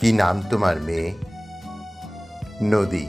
কি নাম তোমার মেয়ে? নদী।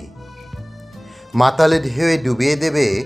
মাতালে ঢেউয়ে ডুবিয়ে দেবে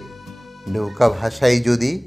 নৌকা ভাষায় যদি?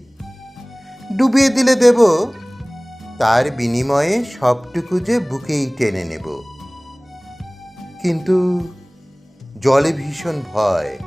ডুবিয়ে দিলে দেব, তার বিনিময়ে সবটুকু যে বুকেই টেনে নেব। কিন্তু জলে ভীষণ ভয়।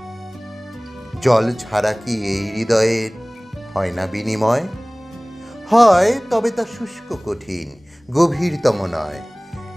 জল ছাড়া কি এই হৃদয়ের হয় না বিনিময়? হয়, তবে তা শুষ্ক কঠিন, গভীরতম নয়।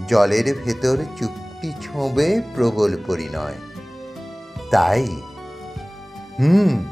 জলের ভেতর চুক্তি ছোঁবে প্রবল পরিণয়। তাই? হুম,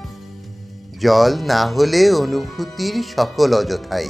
জল না হলে অনুভূতির সকল অযথাই।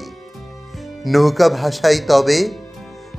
নৌকা ভাষাই তবে,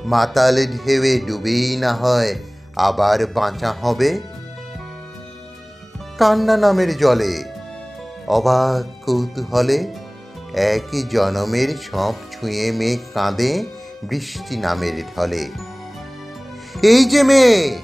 মাতাল ঢেউয়ে ডুবেই না হয়, আবার বাঁচা হবে। কান্না নামের জলে, অবাক কৌতূহলে একই জনমের সব ছুঁয়ে মেঘ কাঁদে বৃষ্টি নামের ঢলে। এই যে মেয়ে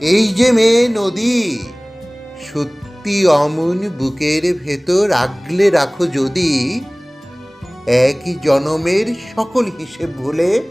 এই যে মেয়ে নদী, সত্যি অমন বুকের ভেতর আগলে রাখো যদি, একই জনমের সকল হিসেব ভুলে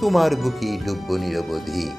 তোমার বুকেই ডুবব নিরবধি।